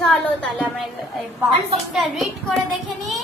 চলো তাহলে আমরা বক্সটা রিড করে দেখে নিই।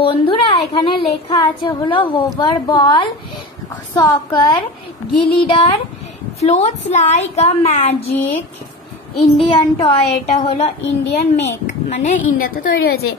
বন্ধুরা এখানে লেখা আছে হলো hover ball soccer glider floats like a magic Indian toy এটা হলো ইন্ডিয়ান মেক মানে ইন্ডিয়াতে তৈরি হয়েছে।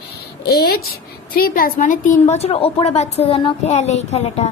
এজ থ্রি প্লাস মানে তিন বছর ওপরে বাচ্চাদের জন্য খেলে এই খেলাটা।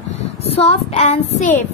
Soft and safe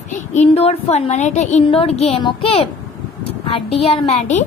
indoor fun মানে এটা ইনডোর গেম ওকে আর ডিয়ার ম্যাডি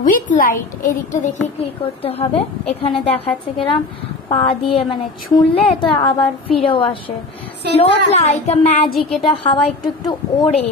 উইথ লাইট এদিকটা দেখে কি করতে হবে। এখানে দেখাচ্ছে কিরম পা দিয়ে মানে ছুঁড়লে তো আবার ফিরেও আসে। ফ্লোট লাইক আ ম্যাজিক এটা হাওয়া একটু একটু ওড়ে।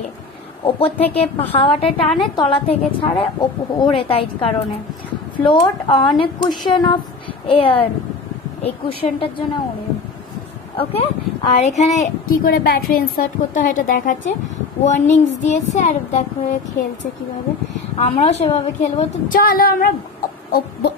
ওপর থেকে হাওয়াটা টানে তলা থেকে ছাড়ে ওড়ে তাই কারণে। Float on a cushion of air এই কুশনটার জন্য ওড়ে। ওকে আর এখানে কি করে ব্যাটারি ইনসার্ট করতে হয় এটা দেখাচ্ছে। ওয়ার্নিংস দিয়েছে আর দেখো খেলছে কীভাবে। আমরাও সেভাবে খেলব। তো চলো আমরা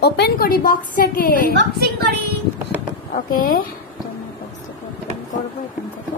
ওপেন করি বক্সটাকে বক্সিং করি। ওকে বক্সটাকে ওপেন করব এখান থেকে।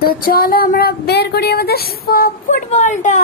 তো চলো আমরা বের করি আমাদের ফুটবলটা।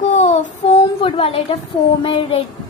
দেখো ফোম ফুটবল এটা ফোমের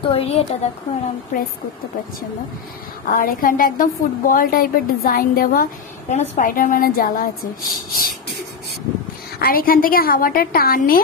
তৈরি এটা দেখো এরকম প্রেস করতে পারছি আমরা আর এখানটা একদম ফুটবল টাইপের ডিজাইন দেওয়া এখানে স্পাইডারম্যানের জ্বালা আছে। আর এখান থেকে হাওয়াটা টানে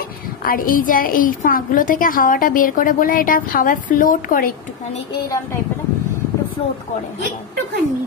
আর এই যা এই ফাঁকগুলো থেকে হাওয়াটা বের করে বলে এটা হাওয়ায় ফ্লোট করে একটুখানি এইরকম টাইপের একটু ফ্লোট করে। একটুখানি।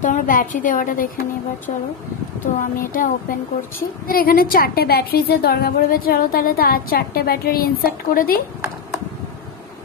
তো আমরা ব্যাটারি দেওয়াটা দেখে নিই এবার চলো। তো আমি এটা ওপেন করছি। এখানে চারটে ব্যাটারিজের দরকার পড়বে। চলো তাহলে তার চারটে ব্যাটারি ইনসার্ট করে দিই।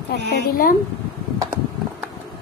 একটা হ্যাঁ। দিলাম।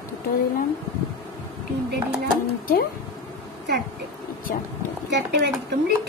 দুটো দিলাম। তিনটে দিলাম। তিনটে। চারটে। চারটে। চারটে ব্যাটারি কমপ্লিট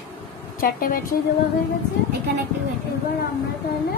চারটে ব্যাটারি দেওয়া হয়ে গেছে। এখানে একটা ব্যাটারি এবার আমরা তাহলে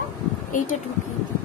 এইটা ঢুকিয়ে দিই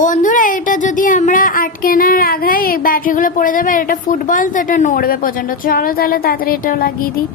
বন্ধুরা এটা যদি আমরা আটকে না রাখাই এই ব্যাটারিগুলো পড়ে যাবে এটা ফুটবল তো এটা নড়বে পর্যন্ত চলো তাহলে তাড়াতাড়ি এটাও লাগিয়ে দিই।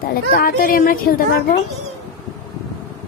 তাহলে তাড়াতাড়ি আমরা খেলতে পারব।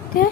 ওকে?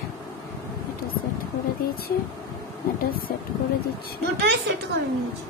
এটা সেট করে দিয়েছি। এটা সেট করে দিচ্ছি। দুটোই সেট করে নিয়েছি।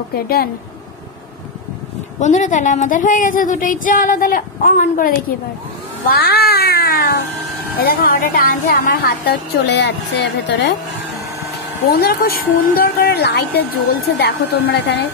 ওকে ডান বন্ধুরা তাহলে আমাদের হয়ে গেছে দুটোই। চলো তাহলে অন করে দেখি এবার। এটা টানছে আমার হাতটা চলে যাচ্ছে ভেতরে। বন্ধুরা খুব সুন্দর করে লাইটে জ্বলছে। দেখো তোমরা এখানে।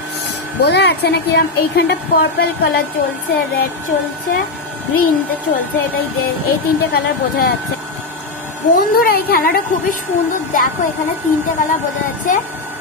বোঝা যাচ্ছে না কিরম এইখানটা পার্পল কালার চলছে রেড চলছে গ্রিনটা চলছে এটাই এই তিনটে কালার বোঝা যাচ্ছে। বন্ধুরা এই খেলাটা খুবই সুন্দর। দেখো এখানে তিনটে কালার বোঝা যাচ্ছে।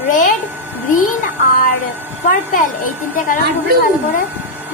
রেড গ্রিন আর পার্পল এই তিনটে কালার খুবই ভালো করে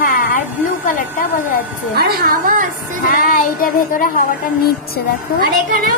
হ্যাঁ আর ব্লু কালারটা বোঝা যাচ্ছে। আর হাওয়া আসছে হ্যাঁ এইটা ভেতরে হাওয়াটা নিচ্ছে দেখো। আর এখানেও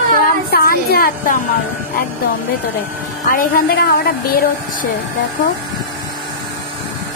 টানছে হাতটা আমার। একদম ভেতরে। আর এখান থেকে হাওয়াটা বের হচ্ছে দেখো।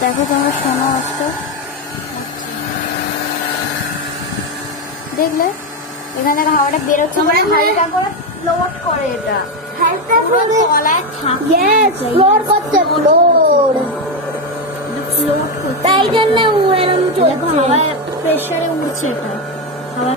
দেখো তোমরা শোনো আসতো। দেখলে? এখান থেকে হাওয়াটা বের হচ্ছে মানে হালকা করে ফ্লোট করে এটা। হালকা করে তলায় থাকে ফ্লোর করছে ফ্লোট করছে তাই জন্য ও এরকম চলছে হাওয়ায় প্রেসারে উড়ছে এটা। হাওয়া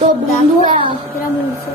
তো বন্ধুরা কিরম উড়ছে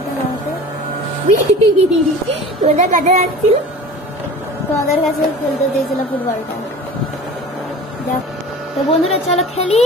তোদের কাছে যাচ্ছিল তোমাদের কাছে খেলতে দিয়েছিল ফুটবলটা। দেখ তো বন্ধুরা চলো খেলি।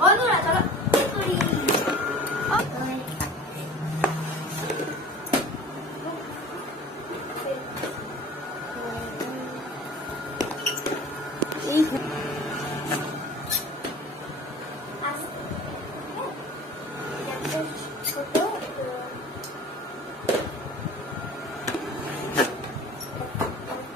বন্ধুরা চলো।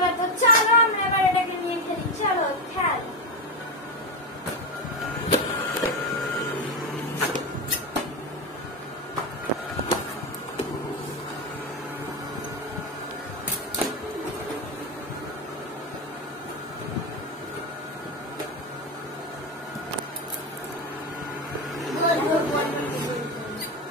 আমরা তো চলো আমরা এবার এটাকে নিয়ে খেলি চলো খেল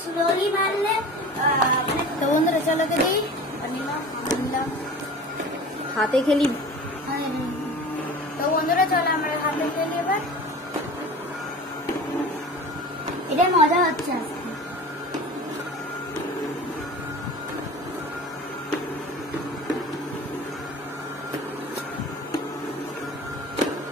slowly marle uh, maine 200 chala ke di হাতে খেলি? তো বন্ধুরা চলো আমরা হাতে খেলি এবার। এটা মজা হচ্ছে আজকে।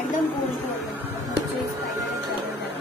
একদম উল্টো হবে হচ্ছে স্পাইডারের জালের জায়গা।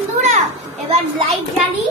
বন্ধুরা এবার লাইট জ্বালি।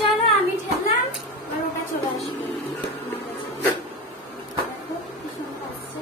চলো আমি ঠেললাম আর ওটা চলে আসবে দেখো কি সুন্দর আসছে।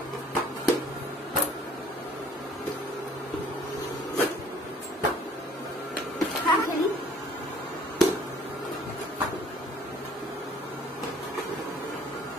হ্যাঁ খেলি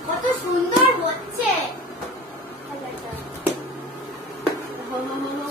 কত সুন্দর হচ্ছে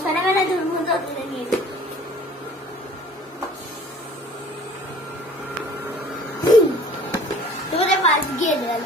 ছোটবেলায় ধর্মন্ত তুলে নিয়েছি তোরে পাশ গিয়ে গেল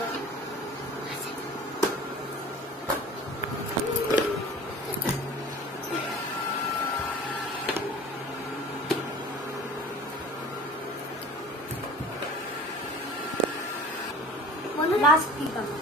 লাস্ট পাবো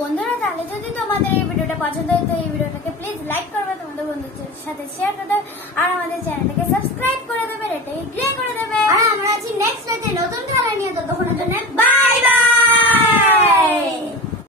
বন্ধুরা, তাহলে যদি তোমাদের এই ভিডিওটা পছন্দ হয়, তো এই ভিডিওটাকে প্লিজ লাইক করবে, তোমাদের বন্ধুদের সাথে শেয়ার করবে, আর আমাদের চ্যানেলটাকে সাবস্ক্রাইব করে দেবে